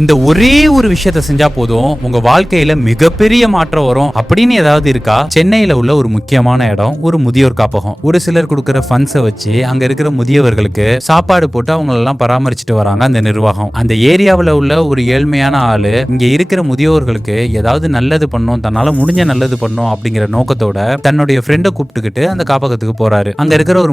இந்த ஒரே ஒரு விஷயத்த செஞ்சா போதும் உங்க வாழ்க்கையில மிகப்பெரிய மாற்றம் வரும் அப்படின்னு ஏதாவது இருக்கா? சென்னையில உள்ள ஒரு முக்கியமான இடம் ஒரு முதியோர் காப்பகம். ஒரு சிலர் கொடுக்கிற ஃபண்ட்ஸை வச்சு அங்க இருக்கிற முதியவர்களுக்கு சாப்பாடு போட்டு அவங்கள எல்லாம் பராமரிச்சுட்டு வராங்க அந்த நிர்வாகம். அந்த ஏரியாவில் உள்ள ஒரு ஏழ்மையான ஆளு இங்க இருக்கிற முதியோர்களுக்கு ஏதாவது நல்லது பண்ணும் தன்னால முடிஞ்ச நல்லது பண்ணும் அப்படிங்கிற நோக்கத்தோட தன்னுடைய ஃப்ரெண்டை கூப்பிட்டுக்கிட்டு அந்த காப்பகத்துக்கு போறாரு. அங்க இருக்கிற ஒரு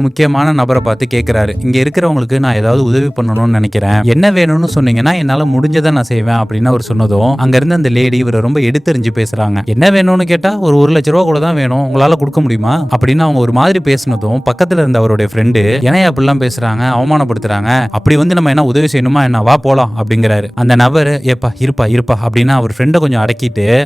முக்கியமான நபரை பார்த்து கேக்குறாரு. இங்க இருக்கிறவங்களுக்கு நான் ஏதாவது உதவி பண்ணணும்னு நினைக்கிறேன். என்ன வேணும்னு சொன்னீங்கன்னா என்னால முடிஞ்சதை நான் செய்வேன் அப்படின்னு அவர் சொன்னதும் அங்க இருந்த அந்த லேடி இவரை ரொம்ப எடுத்தறிஞ்சு பேசுறாங்க. என்ன வேணும்னு கேட்டா ஒரு ஒரு லட்ச ரூபா கூட தான் வேணும். உங்களால கொடுக்க முடியுமா? அப்படின்னு அவங்க ஒரு மாதிரி பேசினதும் பக்கத்துல இருந்த அவருடைய ஃப்ரெண்டு ஏன்னா அப்படிலாம் பேசுறாங்க? அவமானப்படுத்துறாங்க? அப்படி வந்து நம்ம என்ன உதவி செய்யணுமா? என்ன வா போலாம் அப்படிங்கிறாரு. அந்த நபர் ஏப்பா இருப்பா இருப்பா அப்படின்னு அவர் ஃப்ரெண்டை கொஞ்சம் அடக்கிட்டு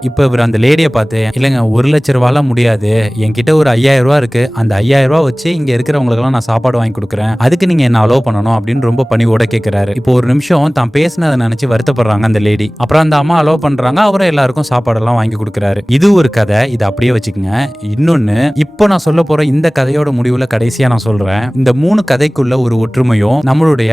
இப்ப இவர் அந்த லேடியை பார்த்து இல்லைங்க ஒரு லட்ச ரூபாலாம் முடியாது. என்கிட்ட ஒரு ஐயாயிரம் ரூபா இருக்கு. அந்த ஐயாயிரம் ரூபா வச்சு இங்க இருக்கிறவங்களுக்குலாம் நான் சாப்பாடு வாங்கி கொடுக்குறேன். அதுக்கு நீங்க என்ன அலோவ் பண்ணணும்? அப்படின்னு ரொம்ப பணிவோட கேட்கிறாரு இப்போ ஒரு நிமிஷம் தான் பேசினதை நினைச்சு வருத்தப்படுறாங்க அந்த லேடி அப்புறம் அந்த அம்மா அலோவ் பண்றாங்க அவரும் எல்லாருக்கும் சாப்பாடெல்லாம் வாங்கி கொடுக்குறாரு. இது ஒரு கதை இதை அப்படியே வச்சுக்கோங்க. இன்னொன்னு இப்போ நான் சொல்ல போற இந்த கதையோட முடிவுல கடைசியா நான் சொல்றேன். இந்த மூணு கதைக்குள்ள ஒரு ஒற்றுமையும் நம்மளுடைய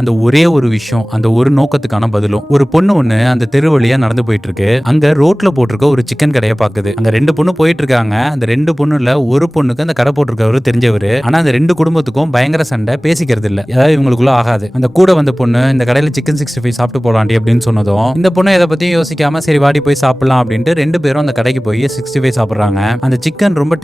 அந்த ஒரே ஒரு விஷயம் அந்த ஒரு நோக்கத்துக்கான பதிலும். ஒரு பொண்ணு ஒண்ணு அந்த தெரு வழியா நடந்து போயிட்டு இருக்கு அங்க ரோட்ல போட்டிருக்க ஒரு சிக்கன் கடையை பாக்குது. அங்க ரெண்டு பொண்ணு போயிட்டு இருக்காங்க அந்த ரெண்டு பொண்ணுல ஒரு பொண்ணுக்கு அந்த கடை போட்டிருக்கவரு தெரிஞ்சவரு. ஆனா அந்த ரெண்டு குடும்பத்துக்கும் பயங்கர சண்டை பேசிக்கிறது இல்ல ஏதாவது இவங்களுக்குள்ள ஆகாது. அந்த கூட வந்த பொண்ணு இந்த கடையில சிக்கன் சிக்ஸ்டி ஃபைவ் சாப்பிட்டு போலாண்டி அப்படின்னு சொன்னதும் இந்த பொண்ணு எதை பத்தியும் யோசிக்காம சரி வாடி போய் சாப்பிடலாம் அப்படின்ட்டு ரெண்டு பேரும் அந்த கடைக்கு போய் சிக்ஸ்டி ஃபைவ் சாப்பிடுறாங்க. அந்த சிக்கன் ரொம்ப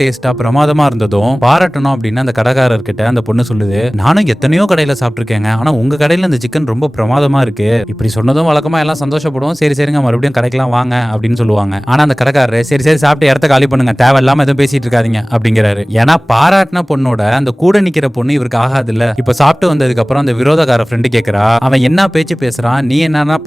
டேஸ்டா பிரமாதமா இருந்ததும் பாராட்டணும் அப்படின்னு அந்த கடைக்காரர் கிட்ட அந்த பொண்ணு சொல்லுது நானும் எத்தனையோ கடையில சாப்பிட்டுருக்கேங்க. ஆனா உங்க கடையில அந்த சிக்கன் ரொம்ப பிரமாதமா இருக்கு. இப்படி சொன்னதும் வழக்கமா எல்லாம் சந்தோஷப்படுவோம். சரி சரிங்க மறுபடியும் கடைக்கெல்லாம் வாங்க அப்படின்னு சொல்லுவாங்க. ஆனா அந்த கடைக்காரரு சரி சரி சாப்பிட்டு இடத்த காலி பண்ணுங்க. தேவையில்லாம எதுவும் பேசிட்டு இருக்காதீங்க அப்படிங்கிறாரு. ஏன்னா பாராட்டின பொண்ணோட அந்த கூட நிக்கிற பொண்ணு இவருக்கு ஆகாது இல்ல இப்ப சாப்பிட்டு வந்ததுக்கு அப்புறம் அந்த விரோதக்கார ஃப்ரெண்டு கேக்குறா அவன் என்ன பேச்சு பேசுறான்? நீ என்னன்னா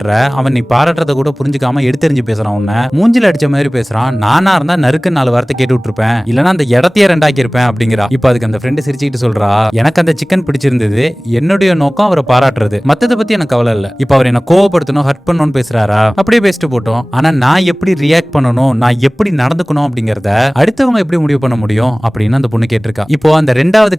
பாராட்டுற அவன் நீ பாராட்டுறத கூட புரிஞ்சுக்காம எடுத்தெறிஞ்சு பேசுறான் உன்னை. மூஞ்சில் அடிச்ச மாதிரி பேசுறான். நானா இருந்தா நறுக்கு நாலு வார்த்தை கேட்டு விட்டுருப்பேன். இல்லனா அந்த இடத்தையே ரெண்டாக்கி இருப்பேன் அப்படிங்கிறா. இப்போ அதுக்கு அந்த ஃப்ரெண்டு சிரிச்சுக்கிட்டு சொல்றா எனக்கு அந்த சிக்கன் பிடிச்சிருந்தது. என்னுடைய நோக்கம் அவரை பாராட்டுறது. மத்தத பத்தி எனக்கு கவலை இல்ல. இப்போ அவர் என்ன கோவப்படுத்தணும் ஹர்ட் பண்ணணும்னு பேசுறாரா? அப்படியே பேசிட்டு போட்டோம். ஆனா நான் எப்படி ரியாக்ட் பண்ணணும்? நான் எப்படி நடந்துக்கணும்? அப்படிங்கறத அடுத்தவங்க எப்படி முடிவு பண்ண முடியும்? அப்படின்னு அந்த பொண்ணு கேட்டிருக்கா. இப்போ அந்த ரெண்டாவது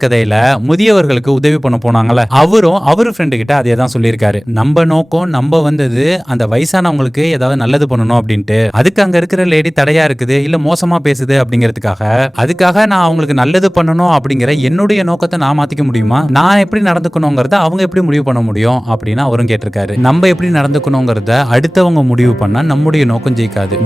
கதையில முதியவர்களுக்கு உதவி பண்ண போனாங்கல்ல அவரும் அவர் ஃப்ரெண்டு கிட்ட அதே தான் சொல்லியிருக்காரு. நம்ம நோக்கம் நம்ம வந்தது அந்த வயசானவங்களுக்கு ஏதாவது நல்லது பண்ணணும் அப்படின்ட்டு அதுக்கு அங்க இருக்கிற லேடி தடையா இருக்குது இல்ல மோசமா பேசுது அப்படிங்கிறதுக்காக அதுக்காக நான் அவங்களுக்கு நல்லது பண்ணணும் அப்படிங்கிற என்னுடைய நோக்கத்தை நான் மாத்திக்க முடியுமா? நான் எப்படி நடந்துக்கணுங்கிறத அவங்க எப்படி முடிவு பண்ண முடியும் அப்படின்னு அவரும் கேட்டிருக்காரு. நம்ம எப்படி நடந்துக்கணுங்கிறத அடுத்தவங்க முடிவு பண்ணா நம்முடைய நோக்கம் ஜெயிக்காது.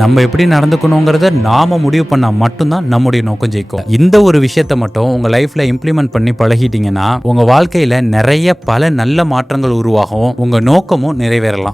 நம்ம எப்படி நடந்துக்கணுங்கிறத நாம முடிவு பண்ணா மட்டும்தான் நம்முடைய நோக்கம் ஜெயிக்கும். இந்த ஒரு விஷயத்தை மட்டும் உங்க லைஃப்ல இம்ப்ளிமெண்ட் பண்ணி பழகிட்டீங்கன்னா உங்க வாழ்க்கையில நிறைய பல நல்ல மாற்றங்கள் உருவாகும். உங்க நோக்கமும் நிறைவேறலாம்.